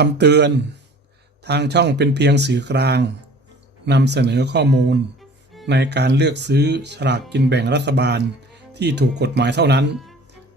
คำเตือน ทางช่องเป็นเพียงสื่อกลางนำเสนอข้อมูล ในการเลือกซื้อฉลากกินแบ่งรัฐบาลที่ถูกกฎหมายเท่านั้น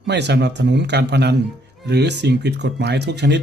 ไม่สนับสนุนการพนัน หรือสิ่งผิดกฎหมายทุกชนิด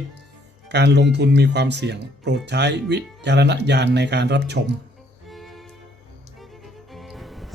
การลงทุนมีความเสี่ยง โปรดใช้วิจารณญาณในการรับชม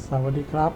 สวัสดีครับ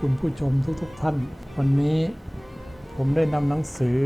คุณผู้ชมทุกๆทท่าน วันนี้ผมได้นำหนังสือ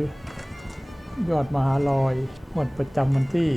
ยอดมหาลอยงวดประจำวันที่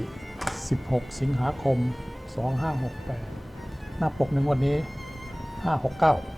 16 สิงหาคม 2568 หน้าปกในงวดนี้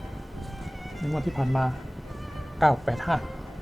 569 ในงวดที่ผ่านมา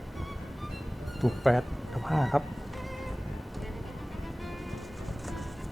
985 ถูก 8 กับ 5 ครับ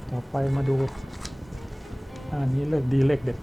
ต่อไปมาดูอันนี้เลขดีเลขเด็ด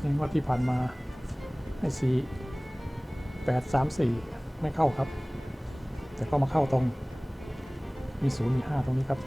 ในงวดที่ผ่านมาให้สี แปดสามสี่ไม่เข้าครับ แต่ก็มาเข้าตรง มีศูนย์มีห้าตรงนี้ครับ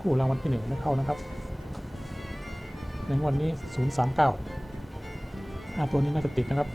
คู่รางวัลที่หนึ่งไม่เข้านะครับ ในวดนี้ศูนย์สามเก้าห้าตัวนี้น่าจะติดนะครับ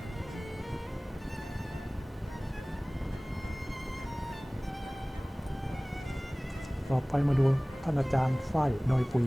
ต่อไปมาดูท่านอาจารย์ฝ้ายดอยปุย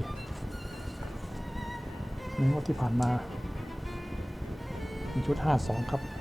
ในงวดที่ผ่านมาเป็นชุด 52 ครับ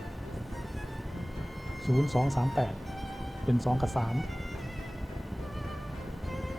0 2 3 8 เป็น 2 กับ 3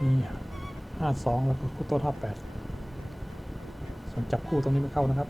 นี่5 2 แล้วก็คู่ตัวท่า8ส่วนจับคู่ตรงนี้ไม่เข้านะครับ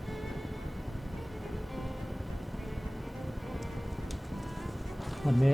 วันนี้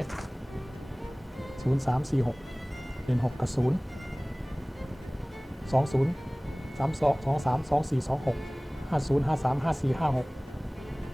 0 3 4 6 เป็น 6 กับ 0 2 0 3 2 2 3 2 4 2 6 5 0 5 3 5 4 5 6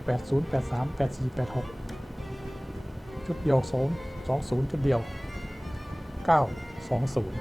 8 0 8 3 8 4 8 6 ชุดเดียวสองสองศูนย์ชุดเดียวเก้าสองศูนย์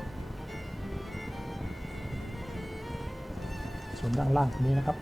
ส่วนด้านล่างตรงนี้นะครับ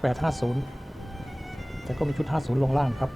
แปดห้าศูนย์แต่ก็มีชุดห้าศูนย์ลงล่างครับ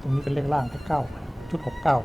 ตรงนี้เป็นเลขล่างเลขเก้าชุดหกเก้า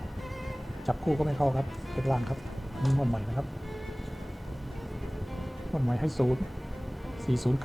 จับคู่ก็ไม่เข้าครับเลขล่างครับอันนี่งวดใหม่นะครับงวดใหม่ให้ศูนย์409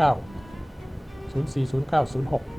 0409 06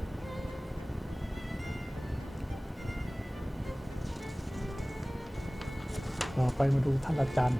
ต่อไปมาดูท่านอาจารย์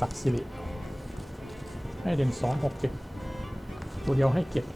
ศักดิ์สิริ ให้เด่น267ตัวเดียวให้เก็บ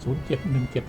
0717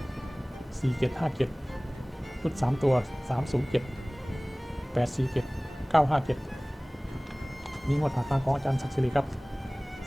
4757ชุด3ตัว307 847 957นี่งวดผ่านทางของอาจารย์ศักดิ์สิริครับ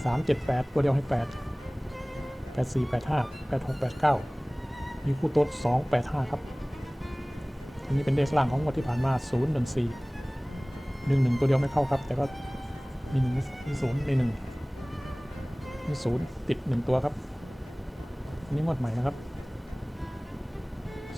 สามเจ็ดแปดตัวเดียวให้แปดแปดสี่แปดห้าแปดหกแปดเก้ามีคู่โต๊ดสองแปดห้าครับอันนี้เป็นเลขล่างของงวดที่ผ่านมาศูนย์หนึ่งสี่ หนึ่งหนึ่งตัวเดียวไม่เข้าครับ แต่ก็มีหนึ่งมีศูนย์ในหนึ่งมีศูนย์ติดหนึ่งตัวครับอันนี้งวดใหม่นะครับ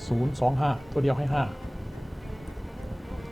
ศูนย์สองห้าตัวเดียวให้ห้า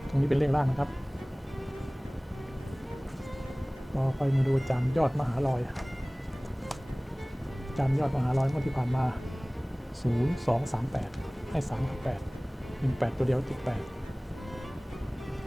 ตรงนี้เป็นเลขล่างนะครับต่อไปมาดูจานยอดมหาลอยจานยอดมหาลอยเมื่อที่ผ่านมา 0 2 3 8 ให้3กับ8 1 8 ตัวเดียวติด8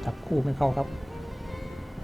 จับคู่ไม่เข้าครับ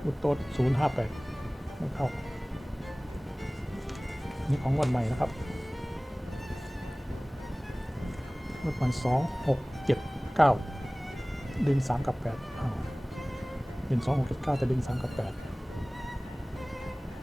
อุดโต๊ด0 5 8ไม่เข้า นี่ของวันใหม่นะครับเมื่อวัน2 6 7 9ดึง3กับ8อ้าวดึง2 6 7 9จะดึง3กับ8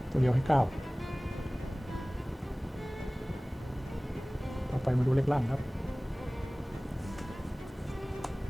ตัวเดียวให้9ต่อไปมาดูเลขล่างครับ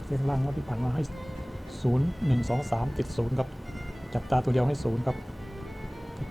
เลขล่างว่าที่ผ่านมาให้ 0 1 2 3 ติด 0 ครับ จับตาตัวเดียวให้ 0 ครับ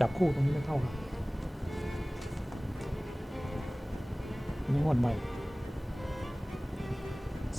จับคู่ตรงนี้ไม่เข้าครับอันนี้งวดใหม่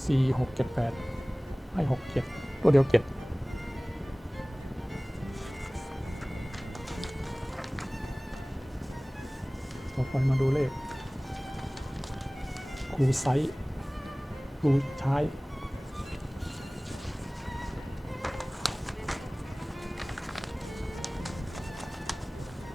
4 6 7 8ให้6 7ตัวเดียว7ต่อไปมาดูเลขครูไซส์ครูใช้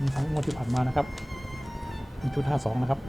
มีทั้งหมดที่ผ่านมานะครับเป็นชุด 52 นะครับ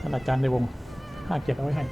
ท่านอาจารย์ในวง 5 เกียรติเอาไว้ให้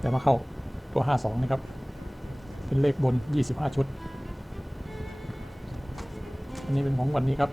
แต่มาเข้าตัว 52 นะครับ เป็นเลขบน 25 ชุด อันนี้เป็นของวันนี้ครับ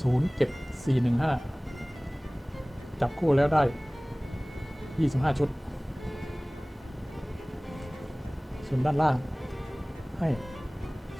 ศูนย์เจ็ดสี่หนึ่งห้าจับคู่แล้วได้ยี่สิบห้าชุด ส่วนด้านล่างให้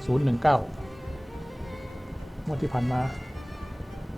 ศูนย์หนึ่งเก้างวดที่ผ่านมา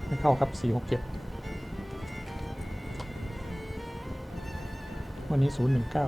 ไม่เข้าครับสี่หกเจ็ดวันนี้ศูนย์หนึ่งเก้า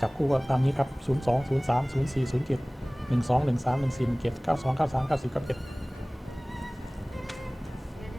จับคู่ก็ตามนี้ครับศูนย์สองศูนย์สามศูนย์สี่ศูนย์เจ็ดหนึ่งสองหนึ่งสามหนึ่งสี่หนึ่งเจ็ดเก้าสองเก้าสามเก้าสี่เก้าเจ็ด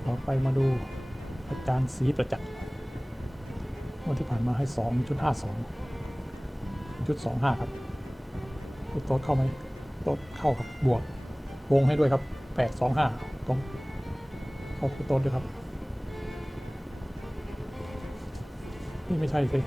ต่อไปมาดูอาจารย์ศรีประจักษ์วันที่ผ่านมาให้สองจุดห้าสองจุดสองห้าครับโต๊ดเข้าไหม โต๊ดเข้าครับบวกวงให้ด้วยครับแปดสองห้าตรงเข้าคู่ต๊ดด้วยครับ นี่ไม่ใช่สิ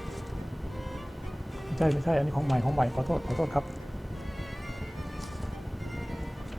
ไม่ใช่ไม่ใช่ อันนี้ของใหม่ของใหม่ขอโทษขอโทษครับ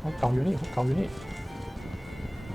ของเก่าอยู่นี่ของเก่าอยู่นี่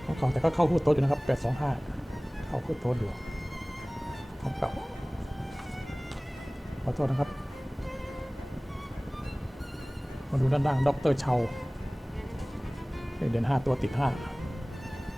ของเก่าแต่ก็เข้าคู่โต๊ดอยู่นะครับแปดสองห้าเข้าคู่โต๊ดอยู่ของเก่าขอโทษนะครับ มาดูด้านล่างด็อกเตอร์เชาเด่นห้าตัวติดห้า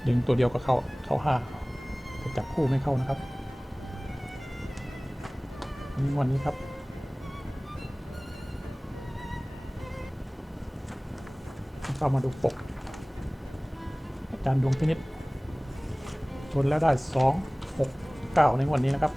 ดึงตัวเดียวก็เข้าเข้าห้าแต่จับคู่ไม่เข้านะครับนี่วันนี้ครับเรามาดูปก อาจารย์ดวงพินิษชนแล้วได้สองหกเก้าในวันนี้นะครับ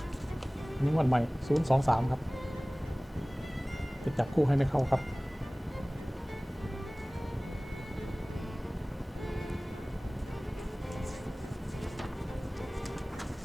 อันนี้วันใหม่ศูนย์สองสามครับจะจับคู่ให้ไม่เข้าครับ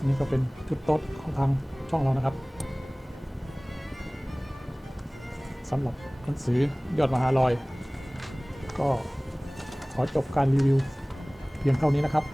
นี่ก็เป็นชุดโต๊ดของทางช่องเรานะครับสำหรับหนังสือยอดมหาลอย ก็ขอจบการรีวิวเพียงเท่านี้นะครับ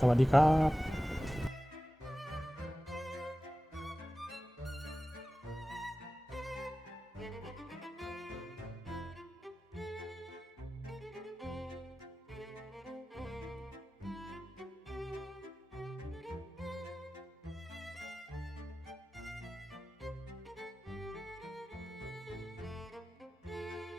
สวัสดีครับ